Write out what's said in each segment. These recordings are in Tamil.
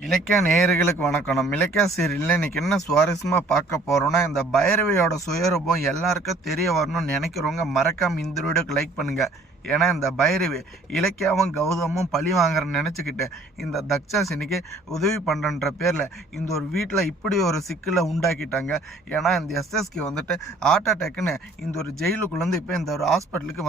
இலக்கிய நேயர்களுக்கு வணக்கம். நம்ம இலக்கிய சீரியலில் இன்னைக்கு என்ன சுவாரஸ்யமாக பார்க்க போகிறோன்னா இந்த பைரவியோட சுயரூபம் எல்லாருக்கும் தெரிய வரணும்னு நினைக்கிறவங்க மறக்காம இந்த வீடியோக்கு லைக் பண்ணுங்கள் ஏன்னா இந்த பைரவி இலக்கியாவும் கௌதமும் பழி வாங்குறன்னு நினச்சிக்கிட்டு இந்த தக்ஷாசினிக்கு உதவி பண்ணுறன்ற பேரில் இந்த ஒரு வீட்டில் இப்படி ஒரு சிக்கலை உண்டாக்கிட்டாங்க. ஏன்னா இந்த எஸ்எஸ்கே வந்துட்டு ஹார்ட் அட்டாக்குன்னு இந்த ஒரு ஜெயிலுக்குள்ளேருந்து இப்போ இந்த ஒரு ஹாஸ்பிட்டலுக்கு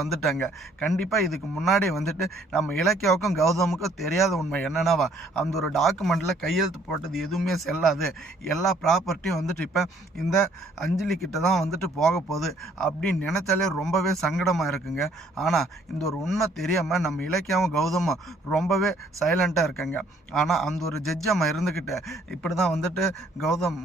வந்துட்டாங்க. கண்டிப்பாக இதுக்கு முன்னாடி வந்துட்டு நம்ம இலக்கியாவுக்கும் கௌதமுக்கும் தெரியாத உண்மை என்னன்னாவா? அந்த ஒரு டாக்குமெண்ட்டில் கையெழுத்து போட்டது எதுவுமே செல்லாது. எல்லா ப்ராப்பர்ட்டியும் வந்துட்டு இப்போ இந்த அஞ்சலி கிட்ட தான் வந்துட்டு போக போகுது அப்படின்னு நினச்சாலே ரொம்பவே சங்கடமாக இருக்குங்க. ஆனால் இந்த ஒரு உண்மை தெரியாமல் நம்ம இலக்கியாவும் கௌதமும் ரொம்பவே சைலண்ட்டாக இருக்காங்க. ஆனால் அந்த ஒரு ஜட்ஜம்மா இருந்துக்கிட்டு இப்படி தான் வந்துட்டு கௌதம்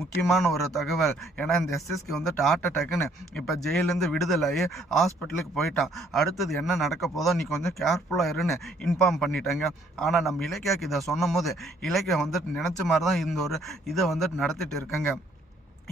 முக்கியமான ஒரு தகவல். ஏன்னா இந்த எஸ்எஸ்கே வந்துட்டு ஹார்ட் அட்டாக்குன்னு இப்போ ஜெயிலேருந்து விடுதலாகி ஹாஸ்பிட்டலுக்கு போயிட்டான். அடுத்தது என்ன நடக்க போதோ நீ கொஞ்சம் கேர்ஃபுல்லாக இருன்னு இன்ஃபார்ம் பண்ணிட்டாங்க. ஆனால் நம்ம இலக்கியாவுக்கு இதை சொன்னும் போது இலக்கியம் வந்துட்டு நினச்ச மாதிரி தான் இந்த ஒரு இதை வந்துட்டு நடத்திட்டு இருக்காங்க.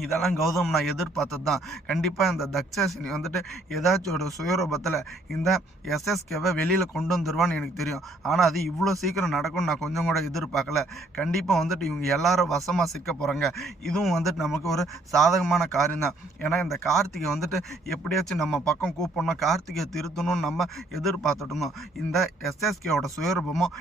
இதெல்லாம் கௌதம் நான் எதிர்பார்த்தது தான். கண்டிப்பாக இந்த தக்ஷாசினி வந்துட்டு ஏதாச்சும் ஒரு சுயரூபத்தில் இந்த எஸ்எஸ்கேவை வெளியில் கொண்டு வந்துடுவான்னு எனக்கு தெரியும். ஆனால் அது இவ்வளோ சீக்கிரம் நடக்கும்னு நான் கொஞ்சம் கூட எதிர்பார்க்கல. கண்டிப்பாக வந்துட்டு இவங்க எல்லாரும் வசமாக சிக்க போகிறாங்க இதுவும் வந்துட்டு நமக்கு ஒரு சாதகமான காரியம் தான். ஏன்னா இந்த கார்த்திகை வந்துட்டு எப்படியாச்சும் நம்ம பக்கம் கூப்பிடணும் கார்த்திகை திருத்தணும்னு நம்ம எதிர்பார்த்துட்டு இந்த எஸ்எஸ்கேவோட சுயரூபமும்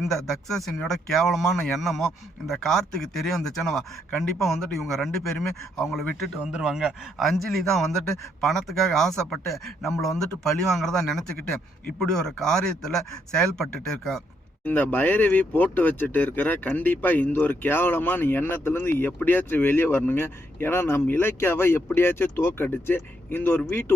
இந்த தக்ஷாசினியோட கேவலமான எண்ணமும் இந்த கார்த்திகை தெரிய வந்துச்சுன்னா கண்டிப்பாக வந்துட்டு இவங்க ரெண்டு பேருமே அவங்கள விட்டுட்டு வந்துடுவாங்க அஞ்சலி தான் வந்துட்டு பணத்துக்காக ஆசைப்பட்டு நம்மளை வந்துட்டு பழி வாங்குறதா நினச்சிக்கிட்டு இப்படி ஒரு காரியத்தில் செயல்பட்டுட்டு இருக்கா. இந்த பைரவி போட்டு வச்சுட்டு இருக்கிற கண்டிப்பாக இந்த ஒரு கேவலமான எண்ணத்துலேருந்து எப்படியாச்சும் வெளியே வரணுங்க. ஏன்னா நம்ம இலக்கியாவை எப்படியாச்சும் தோக்கடிச்சு இந்த ஒரு வீட்டை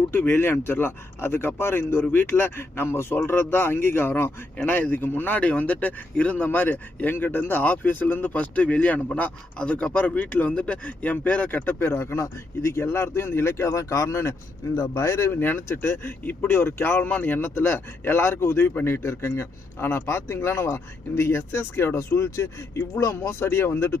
விட்டு வெளியே அனுப்பிச்சிடலாம். அதுக்கப்புறம் இந்த ஒரு வீட்டில் நம்ம சொல்கிறது தான் அங்கீகாரம். ஏன்னா இதுக்கு முன்னாடி வந்துட்டு இருந்த மாதிரி எங்கிட்டேருந்து ஆஃபீஸ்லேருந்து ஃபஸ்ட்டு வெளியே அனுப்பினா அதுக்கப்புறம் வீட்டில் வந்துட்டு என் பேரை கெட்ட பேர் ஆக்கணும் இதுக்கு எல்லாத்தையும் இந்த இலக்கியா தான் காரணம்னு இந்த பைரவி நினச்சிட்டு இப்படி ஒரு கேவலமான எண்ணத்தில் எல்லாருக்கும் உதவி பண்ணிக்கிட்டு இருக்குங்க. ஆனால் பார்த்தீங்களான்னு இந்த எஸ்எஸ்கேயோட சூழ்ச்சி இவ்வளோ மோசடியாக வந்துட்டு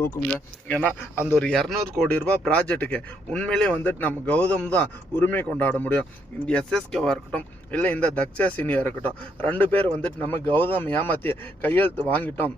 தோக்குங்க. ஏன்னா அந்த ஒரு இரநூறு கோடி ரூபாய் ப்ராஜெக்ட்டுக்கு உண்மையிலே வந்துட்டு நம்ம கௌதம் தான் உரிமை கொண்டாட முடியும். இந்த எஸ்எஸ்கேவாக இருக்கட்டும் இல்லை இந்த தக்ஷாசினியாக இருக்கட்டும் ரெண்டு பேர் வந்துட்டு நம்ம கௌதம் ஏமாற்றி கையெழுத்து வாங்கிட்டோம்.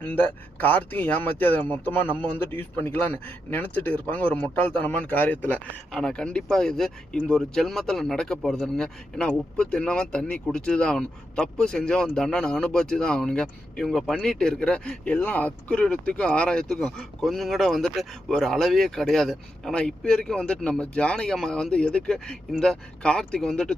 இந்த கார்த்திகை ஏமாற்றி அதை மொத்தமாக நம்ம வந்துட்டு யூஸ் பண்ணிக்கலாம்னு நினச்சிட்டு இருப்பாங்க. ஒரு முட்டாள்தனமான காரியத்தில். ஆனால் கண்டிப்பாக இது இந்த ஒரு ஜென்மத்தில் நடக்க போகிறதுனுங்க ஏன்னா உப்பு தின்னவன் தண்ணி குடிச்சு தான் ஆகணும். தப்பு செஞ்சவன் தண்டனை அனுபவிச்சு தான் ஆகணுங்க. இவங்க பண்ணிட்டு இருக்கிற எல்லா அக்குறத்துக்கும் ஆராயத்துக்கும் கொஞ்சம் கூட வந்துட்டு ஒரு அளவே கிடையாது. ஆனால் இப்போ வரைக்கும் வந்துட்டு நம்ம ஜானகி அம்மா வந்து எதுக்கு இந்த கார்த்திக் வந்துட்டு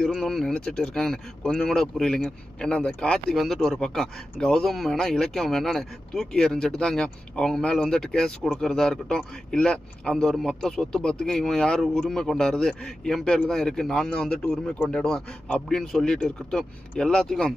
திருந்தோன்னு நினச்சிட்டு இருக்காங்கன்னு கொஞ்சம் கூட புரியலைங்க. ஏன்னா அந்த கார்த்திக் வந்துட்டு ஒரு பக்கம் கௌதம் வேணாம் இலக்கியம் வேணான்னு தூக்கி எறிஞ்சிட்டு தாங்க அவங்க மேலே வந்துட்டு கேஸ் கொடுக்கறதா இருக்கட்டும் இல்லை அந்த ஒரு மொத்த சொத்து பத்துக்கும் இவன் யார் உரிமை கொண்டாடுறது? என் பேரில் தான் இருக்குது நான் தான் வந்துட்டு உரிமை கொண்டாடுவேன் அப்படின்னு சொல்லிட்டு இருக்கட்டும் எல்லாத்துக்கும்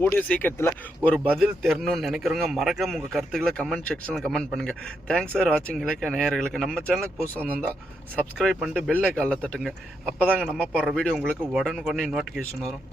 கூடிய சீக்கிரத்தில் ஒரு பதில் தெரணும்னு நினைக்கிறவங்க மறக்காம உங்கள் கருத்துக்களை கமெண்ட் செக்ஷனில் கமெண்ட் பண்ணுங்கள் தேங்க்ஸ் ஃபார் வாட்சிங் இலக்கிய நேயர்களுக்கு. நம்ம சேனலுக்கு புதுசு வந்திருந்தால் சப்ஸ்கிரைப் பண்ணிட்டு பெல்லை கால தட்டுங்க. அப்போ தாங்க நம்ம போடுற வீடியோ உங்களுக்கு உடனுக்குடனே நோட்டிஃபிகேஷன் வரும்.